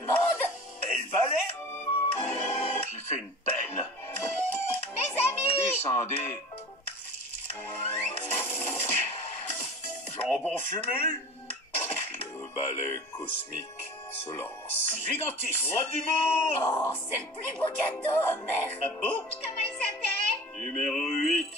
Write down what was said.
le monde. Et le balai J'ai fait une peine. Mes amis. Descendez. Jambon fumé? Le balai cosmique se lance. Gigantisme Roi du monde. Oh, c'est le plus beau gâteau, Homer Ah bon? Comment il s'appelle? Numéro 8